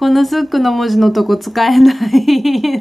このスックの文字のとこ使えない。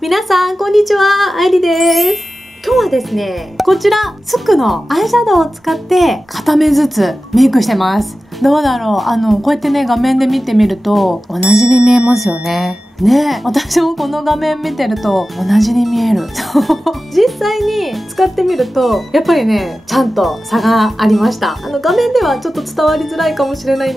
皆さんこんにちは。あいりです。今日はですねこちらスックのアイシャドウを使って片目ずつメイクしてます。どうだろう。あのこうやってね画面で見てみると同じに見えますよね。ね私もこの画面見てると同じに見える。実際に使ってみるとやっぱりねちゃんと差がありました。あの画面ではちょっと伝わりづらいかもしれないん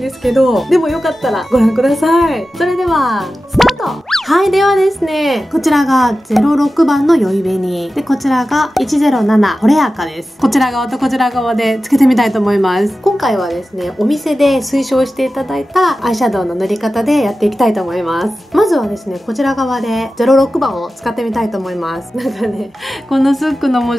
ですけどでもよかったらご覧ください。それではスタート。はいではですねこちらが06番の酔い紅でこちらが107これやかです。こちら側とこちら側でつけてみたいと思います。今回はですねお店で推奨していただいたアイシャドウの塗り方でやっていきたいと思います。まずはですねこちら側で06番を使ってみたいと思います。なんかねこのスックの文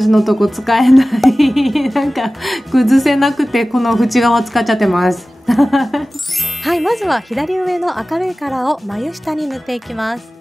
字のとこ使えない。なんか崩せなくてこの縁側使っちゃってます。はいまずは左上の明るいカラーを眉下に塗っていきます。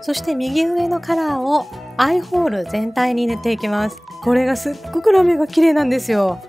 そして右上のカラーをアイホール全体に塗っていきます。これがすっごくラメが綺麗なんですよ。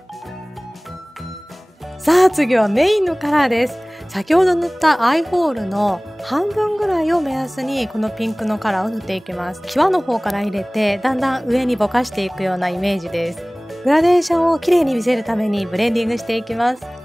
さあ次はメインのカラーです。先ほど塗ったアイホールの半分ぐらいを目安にこのピンクのカラーを塗っていきます。際の方から入れてだんだん上にぼかしていくようなイメージです。グラデーションを綺麗に見せるためにブレンディングしていきます。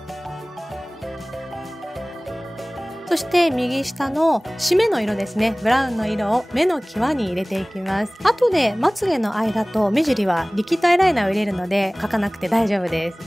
そして右下の締めの色ですね。ブラウンの色を目の際に入れていきます。後でまつげの間と目尻はリキッドアイライナーを入れるので描かなくて大丈夫です。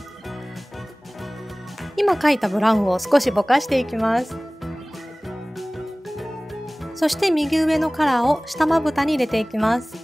今描いたブラウンを少しぼかしていきます。そして右上のカラーを下まぶたに入れていきます。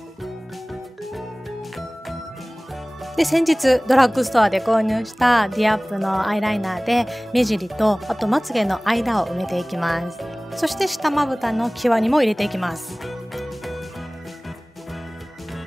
で先日ドラッグストアで購入したディアップのアイライナーで目尻とあとまつげの間を埋めていきます。そして下まぶたの際にも入れていきます。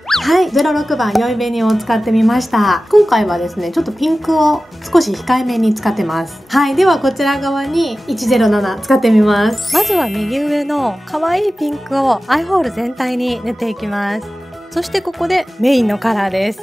はい06番酔い紅を使ってみました。今回はですねちょっとピンクを少し控えめに使ってます。はいではこちら側に107使ってみます。まずは右上の可愛いピンクをアイホール全体に塗っていきます。そしてここでメインのカラーです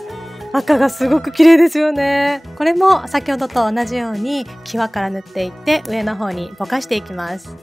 赤がすごく綺麗ですよね。これも先ほどと同じように際から塗っていって上の方にぼかしていきます。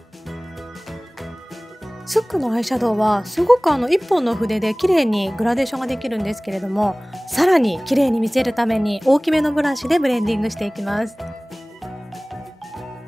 スックのアイシャドウはすごくあの1本の筆で綺麗にグラデーションができるんですけれどもさらに綺麗に見せるために大きめのブラシでブレンディングしていきます。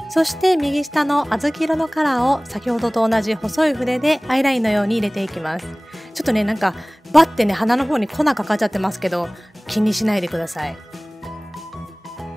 そして右下の小豆色のカラーを先ほどと同じ細い筆でアイラインのように入れていきますちょっとねなんかバッてね鼻の方に粉かかっちゃってますけど気にしないでください。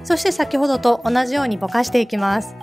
そして先ほどと同じようにぼかしていきます。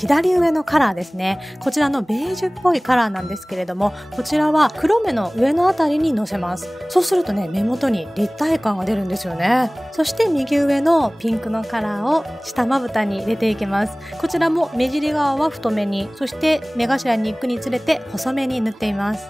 左上のカラーですね。こちらのベージュっぽいカラーなんですけれどもこちらは黒目の上のあたりにのせます。そうするとね目元に立体感が出るんですよね。そして右上のピンクのカラーを下まぶたに入れていきます。こちらも目尻側は太めにそして目頭に行くにつれて細めに塗っています。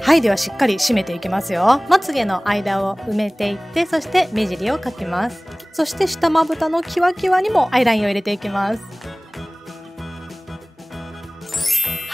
はいではしっかり締めていきますよ。まつげの間を埋めていってそして目尻を描きます。そして下まぶたのキワキワにもアイラインを入れていきます。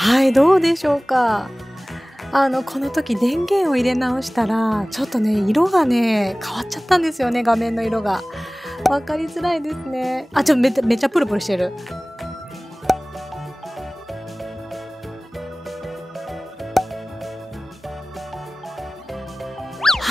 はいどうでしょうか。あのこの時電源を入れ直したらちょっとね色がね変わっちゃったんですよね画面の色が。分かりづらいですね。あちょめめっちゃプルプルしてる。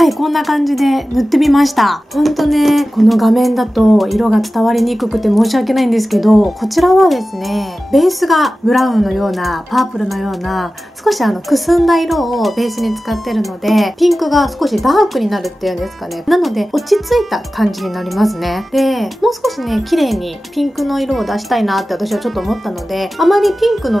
はいこんな感じで塗ってみました。ほんとねこの画面だと色が伝わりにくくて申し訳ないんですけどこちらはですねベースがブラウンのようなパープルのような少しあのくすんだ色をベースに使ってるのでピンクが少しダークになるっていうんですかね。なので落ち着いた感じになりますね。でもう少しね綺麗にピンクの色を出したいなって私はちょっと思ったのであまりピンクの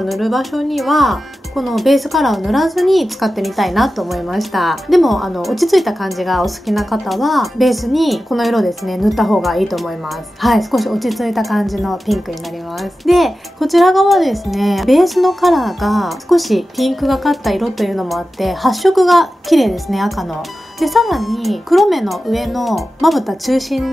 塗る場所にはこのベースカラーを塗らずに使ってみたいなと思いました。でもあの落ち着いた感じがお好きな方はベースにこの色ですね塗った方がいいと思います。はい少し落ち着いた感じのピンクになります。でこちら側ですねベースのカラーが少しピンクがかった色というのもあって発色が綺麗ですね赤の。でさらに黒目の上のまぶた中心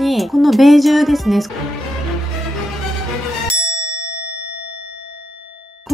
にこのベージュですね。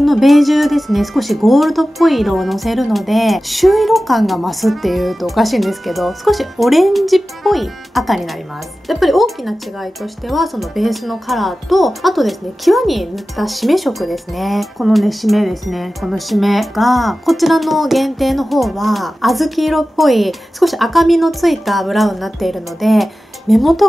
のベージュですね少しゴールドっぽい色をのせるので朱色感が増すっていうとおかしいんですけど少しオレンジっぽい赤になります。やっぱり大きな違いとしてはそのベースのカラーとあとですね際に塗った締め色ですね。このね締めですね。この締めがこちらの限定の方は小豆色っぽい少し赤みのついたブラウンになっているので目元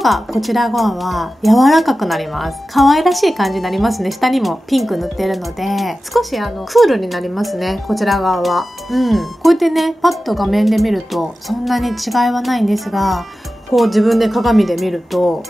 がこちら側は柔らかくなります。可愛らしい感じになりますね。下にもピンク塗ってるので少しあのクールになりますね。こちら側は。うん。こうやってねパッと画面で見るとそんなに違いはないんですがこう自分で鏡で見ると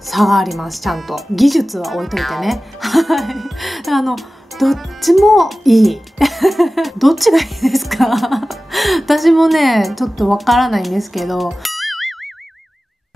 差がありますちゃんと。技術は置いといてね。はい。あのどっちもいい。どっちがいいですか？私もねちょっとわからないんですけど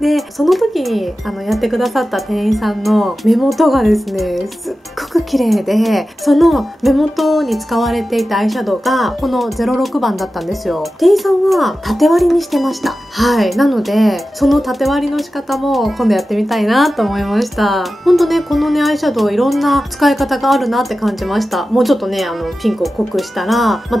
でその時にあのやってくださった店員さんの目元がですねすっごく綺麗でその目元に使われていたアイシャドウがこの06番だったんですよ。店員さんは縦割りにしてました。はい。なのでその縦割りの仕方も今度やってみたいなと思いました。ほんとねこのねアイシャドウいろんな使い方があるなって感じました。もうちょっとねあのピンクを濃くしたらま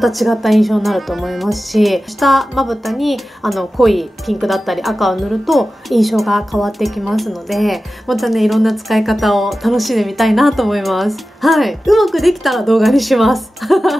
た違った印象になると思いますし下まぶたにあの濃いピンクだったり赤を塗ると印象が変わってきますのでまたねいろんな使い方を楽しんでみたいなと思います。はい。うまくできたら動画にします。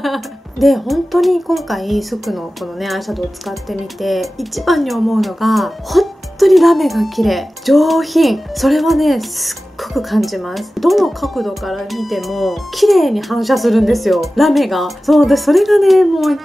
で本当に今回スクのこのねアイシャドウを使ってみて一番に思うのが本当にラメが綺麗。上品。それはねすっごく感じます。どの角度から見ても綺麗に反射するんですよ。ラメが。そうでそれがねもうすっ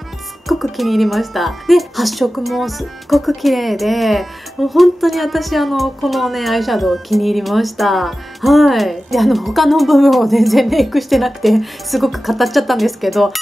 ごく気に入りました。で発色もすっごく綺麗でもう本当に私あのこのねアイシャドウ気に入りました。はい。であの他の部分を全然メイクしてなくてすごく語っちゃったんですけど。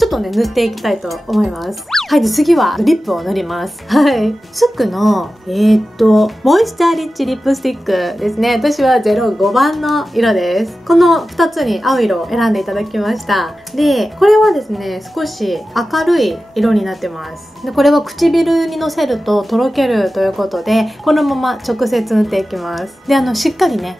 ちょっとね塗っていきたいと思います。はいで次はリップを塗ります。はい。 SUQQU のえー、っとモイスチャーリッチリップスティックですね。私は05番の色です。この2つに合う色を選んでいただきました。でこれはですね少し明るい色になってます。でこれは唇にのせるととろけるということでこのまま直接塗っていきます。であのしっかりね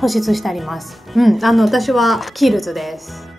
保湿してあります。うんあの私はキールズです。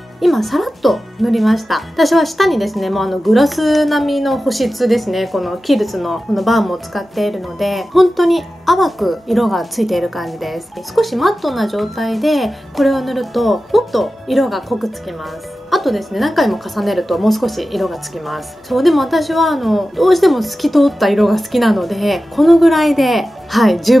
今さらっと塗りました。私は下にですねもうあのグラス並みの保湿ですねこのキルツのこのバームを使っているので本当に淡く色がついている感じです。少しマットな状態でこれを塗るともっと色が濃くつきます。あとですね何回も重ねるともう少し色がつきます。そうでも私はあのどうしても透き通った色が好きなのでこのぐらいではい十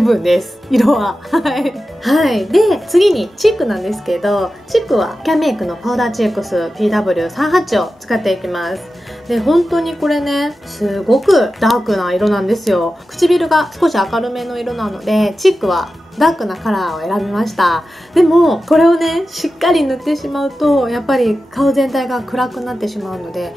分です。色は。はい。はい。で次にチークなんですけどチークはキャンメイクのパウダーチークス PW38 を使っていきます。で本当にこれねすごくダークな色なんですよ。唇が少し明るめの色なのでチークはダークなカラーを選びました。でもこれをねしっかり塗ってしまうとやっぱり顔全体が暗くなってしまうので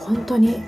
本当に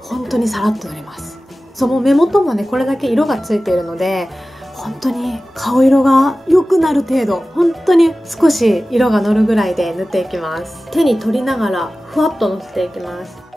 本当にさらっと塗ります。その目元もねこれだけ色がついているので本当に顔色が良くなる程度本当に少し色が乗るぐらいで塗っていきます。手に取りながらふわっとのせていきます。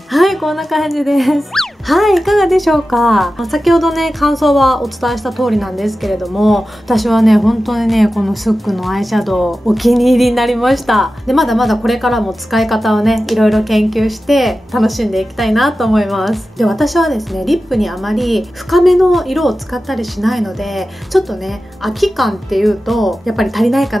はいこんな感じです。はいいかがでしょうか？先ほどね感想はお伝えした通りなんですけれども私はね本当にねこのスックのアイシャドウお気に入りになりました。でまだまだこれからも使い方をねいろいろ研究して楽しんでいきたいなと思います。で私はですねリップにあまり深めの色を使ったりしないのでちょっとね空き感っていうとやっぱり足りないか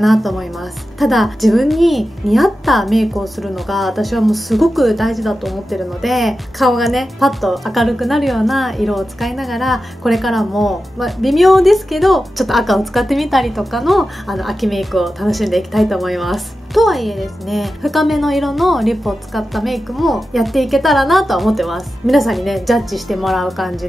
なと思います。ただ自分に似合ったメイクをするのが私はもうすごく大事だと思ってるので顔がねパッと明るくなるような色を使いながらこれからも、まあ、微妙ですけどちょっと赤を使ってみたりとかのあの秋メイクを楽しんでいきたいと思います。とはいえですね深めの色のリップを使ったメイクもやっていけたらなとは思ってます。皆さんにねジャッジしてもらう感じ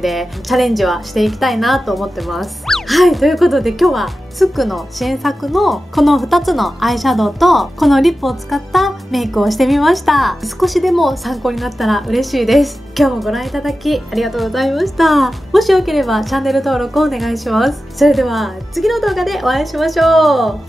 でチャレンジはしていきたいなと思ってます。はいということで今日はスクの新作のこの2つのアイシャドウとこのリップを使ったメイクをしてみました。少しでも参考になったら嬉しいです。今日もご覧いただきありがとうございました。もしよければチャンネル登録をお願いします。それでは次の動画でお会いしましょ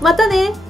う。またね。